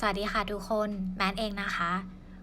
สวัสดีค่ะทุกคน แมนเองนะคะ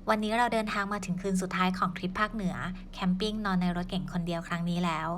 วันนี้เราเดินทางมาถึงคืนสุดท้ายของทริปภาคเหนือ แคมปิ้งนอนในรถเก่งคนเดียวครั้งนี้แล้ว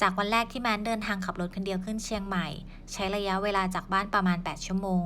จากวันแรกที่แมนเดินทางขับรถคนเดียวขึ้นเชียงใหม่ ใช้ระยะเวลาจากบ้านประมาณ 8 ชั่วโมง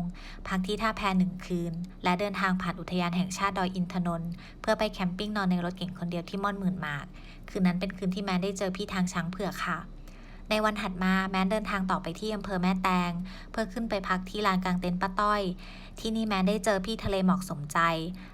พักที่ท่าแพหนึ่งคืน และเดินทางผ่านอุทยานแห่งชาติดอยอินทนนท์เพื่อไปแคมปิ้งนอนในรถเก่งคนเดียวที่ม่อนหมื่นมาก คืนนั้นเป็นคืนที่แมนได้เจอพี่ทางช้างเผือกค่ะในวันถัดมาแมนเดินทางต่อไปที่อำเภอแม่แตง เพื่อขึ้นไปพักที่ลานกลางเต็นท์ป้าต้อย ที่นี่แมนได้เจอพี่ทะเลหมอกสมใจ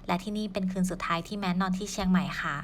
และที่นี่เป็นคืนสุดท้ายที่แมนนอนที่เชียงใหม่ค่ะ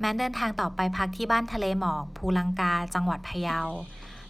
แมนเดินทางต่อไปพักที่บ้านทะเลหมอก ภูลังกา จังหวัดพะเยา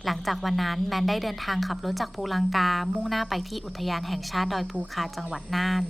หลังจากวันนั้นแมนได้เดินทางขับรถจากภูลังกา มุ่งหน้าไปที่อุทยานแห่งชาติดอยภูคาจังหวัดน่าน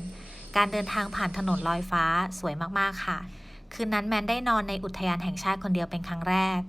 การเดินทางผ่านถนนลอยฟ้าสวยมากๆค่ะ คืนนั้นแมนได้นอนในอุทยานแห่งชาติคนเดียวเป็นครั้งแรก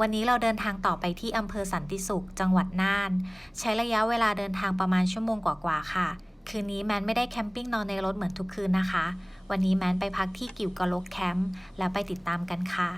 วันนี้เราเดินทางต่อไปที่อำเภอสันติสุข จังหวัดน่าน ใช้ระยะเวลาเดินทางประมาณชั่วโมงกว่าๆค่ะ คืนนี้แมนไม่ได้แคมปิ้งนอนในรถเหมือนทุกคืนนะคะ วันนี้แมนไปพักที่กิวกะลกแคมป์แล้วไปติดตามกันค่ะ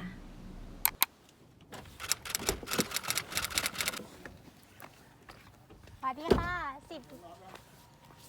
สวัสดีค่ะสิบ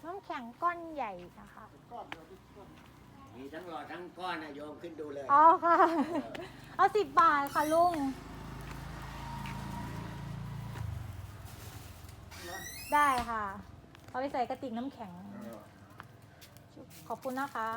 น้ำแข็งก้อนใหญ่นะคะมีทั้งหลอดทั้งก้อนนะโยมขึ้นดูเลยอ๋อค่ะ เอาสิบบาทค่ะลุง ได้ค่ะ เอาไปใส่กระติกน้ำแข็ง ขอบคุณนะคะ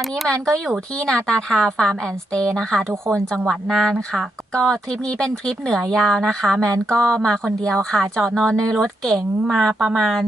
ตอนนี้แมนก็อยู่ที่นาตาทาฟาร์มแอนด์สเตย์นะคะ ทุกคนจังหวัดน่านค่ะก็ทริปนี้เป็นทริปเหนือยาวนะคะ แมนก็มาคนเดียวค่ะ จอดนอนในรถเก๋งมาประมาณ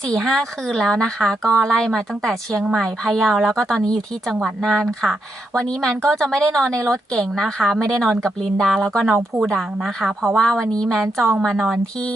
4-5 คืนแล้วนะคะ ก็ไล่มาตั้งแต่เชียงใหม่พะเยาแล้วก็ตอนนี้อยู่ที่จังหวัดน่านค่ะ วันนี้แมนก็จะไม่ได้นอนในรถเก๋งนะคะ ไม่ได้นอนกับลินดาแล้วก็น้องภูดังนะคะ เพราะว่าวันนี้แมนจองมานอนที่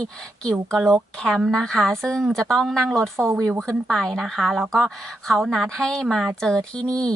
กิ่วกะลกแคมป์นะคะ ซึ่งจะต้องนั่งรถโฟวิวขึ้นไปนะคะ แล้วก็เขานัดให้มาเจอที่นี่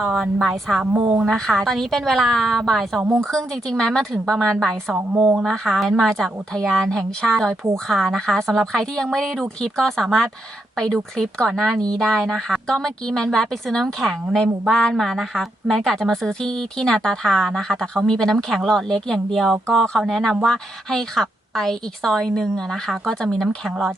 ตอนบ่ายสามโมงนะคะ ตอนนี้เป็นเวลาบ่ายสองโมงครึ่งจริงๆแม้มาถึงประมาณบ่ายสองโมงนะคะแมนมาจากอุทยานแห่งชาติดอยภูคานะคะสำหรับใครที่ยังไม่ได้ดูคลิปก็สามารถไปดูคลิปก่อนหน้านี้ได้นะคะ ก็เมื่อกี้แมนแวะไปซื้อน้ำแข็งในหมู่บ้านมานะคะ แมนกะจะมาซื้อที่ที่นาตาทานะคะ แต่เขามีเป็นน้ำแข็งหลอดเล็กอย่างเดียว ก็เขาแนะนำว่าให้ขับ ไปอีกซอยหนึ่งนะคะ ก็จะมีน้ำแข็งหลอด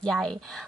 ใหญ่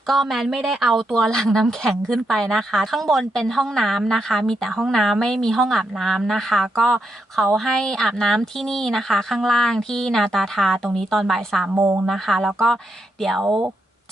ก็แมนไม่ได้เอาตัวหลังน้ำแข็งขึ้นไปนะคะ ข้างบนเป็นห้องน้ำนะคะ มีแต่ห้องน้ำไม่มีห้องอาบน้ำนะคะ ก็เขาให้อาบน้ำที่นี่นะคะ ข้างล่างที่นาตาทาตรงนี้ตอนบ่ายสามโมงนะคะ แล้วก็เดี๋ยว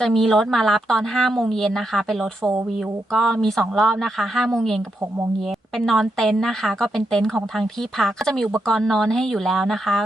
จะมีรถมารับตอน5โมงเย็นนะคะ เป็นรถโฟวิวก็มี 2 รอบนะคะ5โมงเย็นกับ6โมงเย็น เป็นนอนเต็นท์นะคะ ก็เป็นเต็นท์ของทางที่พักก็จะมีอุปกรณ์นอนให้อยู่แล้วนะคะ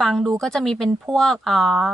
ฟังดูก็จะมีเป็นพวกเอ่อ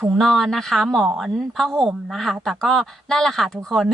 ถุงนอนนะคะ หมอนผ้าห่มนะคะ แต่ก็นั่นแหละค่ะทุกคน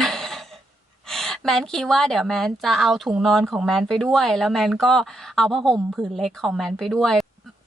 แมนคิดว่าเดี๋ยวแมนจะเอาถุงนอนของแมนไปด้วย แล้วแมนก็เอาผ้าห่มผืนเล็กของแมนไปด้วย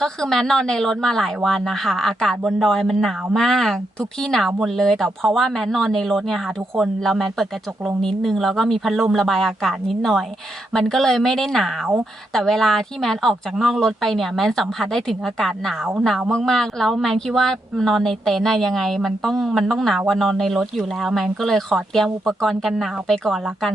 ก็คือแมนนอนในรถมาหลายวันนะคะ อากาศบนดอยมันหนาวมาก ทุกที่หนาวหมดเลย แต่เพราะว่าแมนนอนในรถเนี่ยค่ะทุกคนแล้วแมนเปิดกระจกลงนิดนึง แล้วก็มีพัดลมระบายอากาศนิดหน่อย มันก็เลยไม่ได้หนาว แต่เวลาที่แมนออกจากนอกรถไปเนี่ยแมนสัมผัสได้ถึงอากาศหนาวหนาวมากๆ แล้วแมนคิดว่านอนในเต็นท์ยังไง มันต้องมันต้องหนาวกว่านอนในรถอยู่แล้ว แมนก็เลยขอเตรียมอุปกรณ์กันหนาวไปก่อนละกัน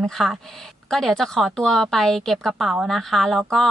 ค่ะ ก็เดี๋ยวจะขอตัวไปเก็บกระเป๋านะคะ แล้วก็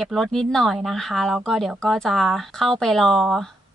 เก็บรถนิดหน่อยนะคะ แล้วก็เดี๋ยวก็จะเข้าไปรอ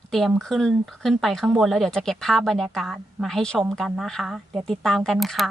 เตรียมขึ้นขึ้นไปข้างบนแล้วเดี๋ยวจะเก็บภาพบรรยากาศมาให้ชมกันนะคะ เดี๋ยวติดตามกันค่ะ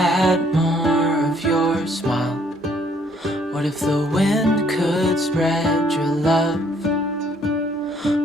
had more of your smile? What if the wind could spread your love?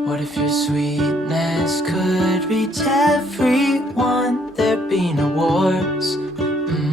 What if your sweetness could reach everyone? There'd be no wars. Mm.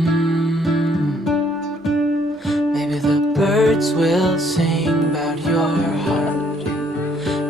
Maybe the birds will sing about your heart.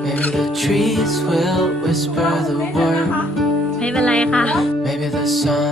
Maybe the trees will whisper the word. ไม่เป็นไรค่ะ Maybe the sun will spread your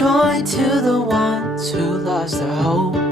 joy to the ones who lost their hope.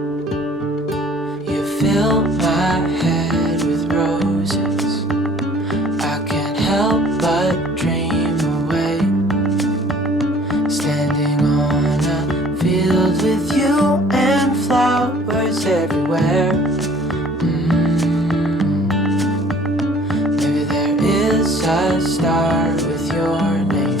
Is a star with your name.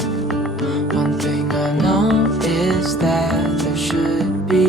One thing I know is that there should be.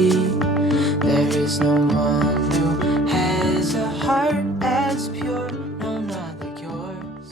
There is no one who has a heart as pure, no, not like yours.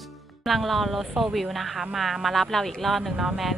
กำลังรอรถโฟวิวนะคะ มามารับเราอีกรอบหนึ่งเนาะแมน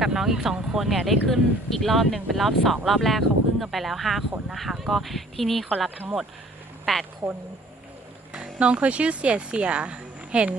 กับน้องอีกสองคนเนี่ยได้ขึ้นอีกรอบหนึ่งเป็นรอบสองรอบแรกเขาขึ้นกันไปแล้ว 5 คนนะคะ ก็ที่นี่เขารับทั้งหมด 8 คน น้องเขาชื่อเสียเสีย เห็น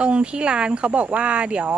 ตรงที่ร้านเขาบอกว่าเดี๋ยว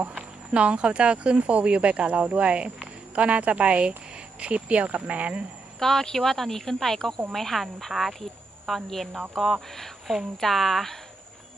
น้องเขาจะขึ้นโฟวิวไปกับเราด้วย ก็น่าจะไปทริปเดียวกับแมน ก็คิดว่าตอนนี้ขึ้นไปก็คงไม่ทันพระอาทิตย์ตอนเย็นเนาะก็คงจะ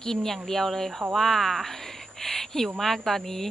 กินอย่างเดียวเลย เพราะว่าหิวมากตอนนี้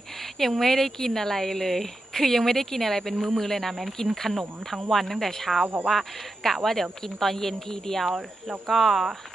ยังไม่ได้กินอะไรเลย คือยังไม่ได้กินอะไรเป็นมื้อๆเลยนะแม้นกินขนมทั้งวันตั้งแต่เช้า เพราะว่ากะว่าเดี๋ยวกินตอนเย็นทีเดียว แล้วก็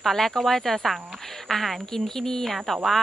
ตอนแรกก็ว่าจะสั่งอาหารกินที่นี่นะ แต่ว่า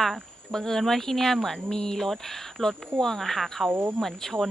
บังเอิญว่าที่เนี่ยเหมือนมีรถรถพ่วงอะค่ะเขาเหมือนชน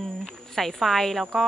สายไฟแล้วก็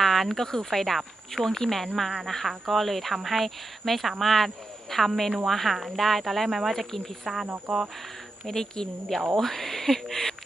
ร้านก็คือไฟดับช่วงที่แมนมานะคะ ก็เลยทำให้ไม่สามารถทำเมนูอาหารได้ ตอนแรกแม้ว่าจะกินพิซซ่าเนาะก็ไม่ได้กินเดี๋ยว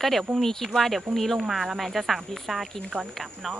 ก็เดี๋ยวพรุ่งนี้คิดว่าเดี๋ยวพรุ่งนี้ลงมาแล้วแมนจะสั่งพิซซ่ากินก่อนกลับเนาะ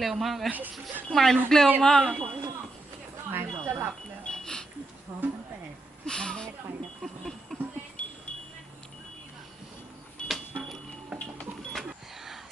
เร็วมากเลยไมายลุกเร็วมากไม่บอกจะหลับแล้วพร้อมตั้งแต่วันแรกไปแล้ว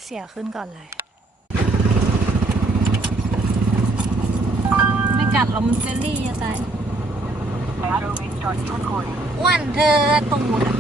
เสียขึ้นก่อนเลย ไม่กัดเรามันเซรี่จะตายอ้วนเธอตูดอะ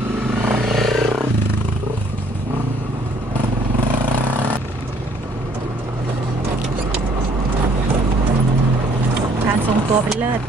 การทรง ตัวเป็นเลิศ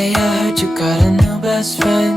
Hey, I heard you got a new best friend.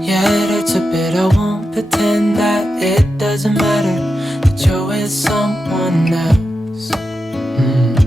Yeah, it hurts a bit. I won't pretend that it doesn't matter that you're with someone else. Mm.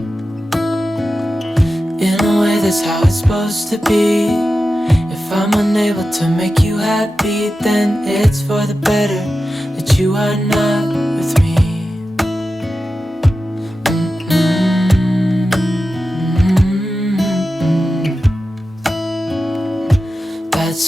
In a way, that's how it's supposed to be. If I'm unable to make you happy, then it's for the better that you are not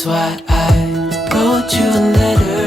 why I wrote you a letter.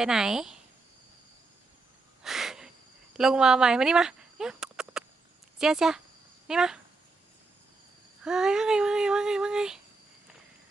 ไปไหน ลงมาใหม่มานี่มาเนี่ยเจียเจียนี่มา เฮ้ยว่าไงว่าไงว่าไงว่าไง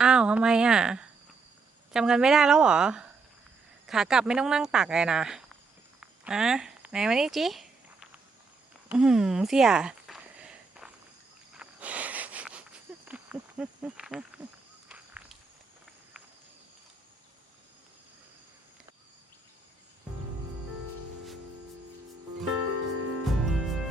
อ้าวทำไมอะจำกันไม่ได้แล้วหรอ ขากลับไม่ต้องนั่งตักเลยนะอะไหนมานี่จิอืมเสีย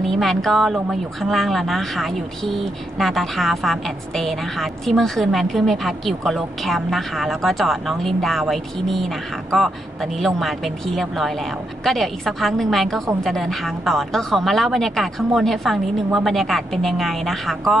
อนนี้แมนก็ลงมาอยู่ข้างล่างแล้วนะคะ อยู่ที่นาตาทาฟาร์มแอนด์สเตย์นะคะ ที่เมื่อคืนแมนขึ้นไปพักกิวกโลกแคมป์นะคะ แล้วก็จอดน้องลินดาไว้ที่นี่นะคะ ก็ตอนนี้ลงมาเป็นที่เรียบร้อยแล้ว ก็เดี๋ยวอีกสักพักหนึ่งแมนก็คงจะเดินทางต่อ ก็ขอมาเล่าบรรยากาศข้างบนให้ฟังนิดนึงว่าบรรยากาศเป็นยังไงนะคะ ก็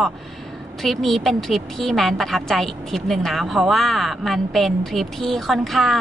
ทริปนี้เป็นทริปที่แมนประทับใจอีกทริปหนึ่งนะ เพราะว่ามันเป็นทริปที่ค่อนข้าง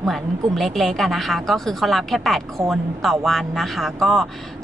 เหมือนกลุ่มเล็กๆกันนะคะ ก็คือเขารับแค่ 8 คนต่อวันนะคะ ก็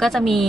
ก็จะมี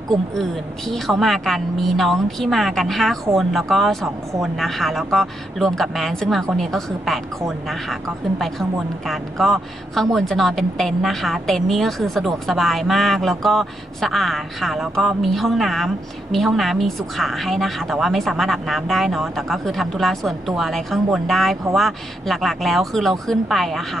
กลุ่มอื่นที่เขามากันมีน้องที่มากัน 5 คนแล้วก็ 2 คนนะคะ แล้วก็รวมกับแมนซึ่งมาคนนี้ก็คือ 8 คนนะคะ ก็ขึ้นไปข้างบนกัน ก็ข้างบนจะนอนเป็นเต็นท์นะคะ เต็นท์นี่ก็คือสะดวกสบายมาก แล้วก็สะอาดค่ะ แล้วก็มีห้องน้ำมีห้องน้ำมีสุขาให้นะคะ แต่ว่าไม่สามารถอาบน้ำได้เนาะแต่ก็คือทำธุระส่วนตัวอะไรข้างบนได้ เพราะว่าหลักๆแล้วคือเราขึ้นไปอะค่ะ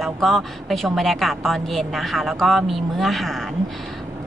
เราก็ไปชมบรรยากาศตอนเย็นนะคะ แล้วก็มีมื้ออาหาร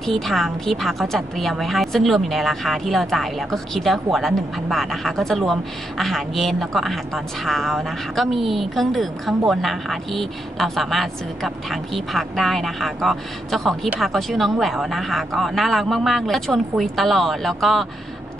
ที่ทางที่พักเขาจัดเตรียมไว้ให้ ซึ่งรวมอยู่ในราคาที่เราจ่ายอยู่แล้วก็คือคิดได้หัวละ 1,000 บาทนะคะ ก็จะรวมอาหารเย็นแล้วก็อาหารตอนเช้านะคะ ก็มีเครื่องดื่มข้างบนนะคะ ที่เราสามารถซื้อกับทางที่พักได้นะคะ ก็เจ้าของที่พักก็ชื่อน้องแหววนะคะ ก็น่ารักมาก ๆ เลยก็ชวนคุยตลอดแล้วก็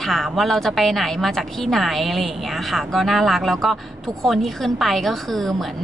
ถามว่าเราจะไปไหนมาจากที่ไหนอะไรอย่างเงี้ยค่ะ ก็น่ารักแล้วก็ทุกคนที่ขึ้นไปก็คือเหมือน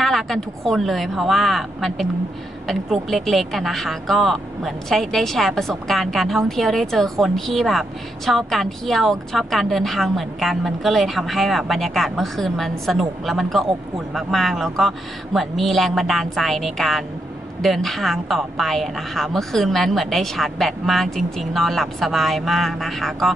น่ารักกันทุกคนเลย เพราะว่ามันเป็น เป็นกลุ่มเล็กๆกันนะคะ ก็เหมือนใช้ได้แชร์ประสบการณ์การท่องเที่ยวได้เจอคนที่แบบชอบการเที่ยวชอบการเดินทางเหมือนกัน มันก็เลยทำให้แบบบรรยากาศเมื่อคืนมันสนุกแล้วมันก็อบอุ่นมากๆ แล้วก็เหมือนมีแรงบันดาลใจในการ เดินทางต่อไปนะคะ เมื่อคืนแมนเหมือนได้ชาร์จแบตมากจริง ๆ นอนหลับสบายมากนะคะ ก็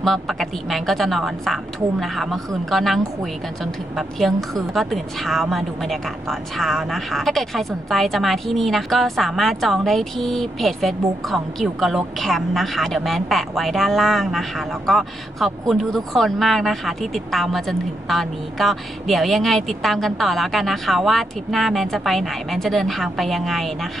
เมื่อปกติแมนก็จะนอน3ามทุ่มนะคะ เมื่อคืนก็นั่งคุยกันจนถึงแบบเที่ยงคืนก็ตื่นเช้ามาดูบรรยากาศตอนเช้านะคะ ถ้าเกิดใครสนใจจะมาที่นี่นะก็สามารถจองได้ที่เพจ Facebook ของกิวกะลกแคมป์นะคะ เดี๋ยวแมนแปะไว้ด้านล่างนะคะ แล้วก็ขอบคุณทุกๆ คนมากนะคะ ที่ติดตามมาจนถึงตอนนี้ ก็เดี๋ยวยังไงติดตามกันต่อแล้วกันนะคะ ว่าทริปหน้าแมนจะไปไหนแมนจะเดินทางไปยังไงนะค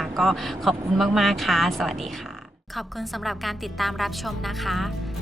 ะ ก็ขอบคุณมากๆค่ะ สวัสดีค่ะ ขอบคุณสำหรับการติดตามรับชมนะคะ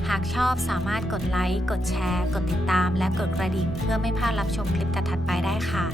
หากชอบสามารถกดไลค์ กดแชร์ กดติดตาม และกดกระดิ่ง เพื่อไม่พลาดรับชมคลิปถัดไปได้ค่ะ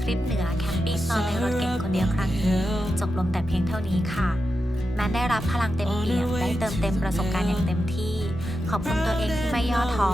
ทริปเหนือแคมปิ้งนอนในรถเก๋งคนเดียวครั้งนี้จบลงแต่เพียงเท่านี้ค่ะแม้ได้รับพลังเต็มเปี่ยมได้เติมเต็มประสบการณ์อย่างเต็มที่ ขอบคุณตัวเองที่ไม่ย่อท้อ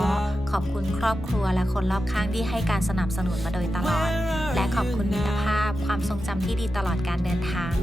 ขอบคุณครอบครัวและคนรอบข้างที่ให้การสนับสนุนมาโดยตลอด และขอบคุณมิตรภาพความทรงจำที่ดีตลอดการเดินทาง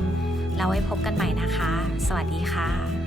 เราไว้พบกันใหม่นะคะ สวัสดีค่ะ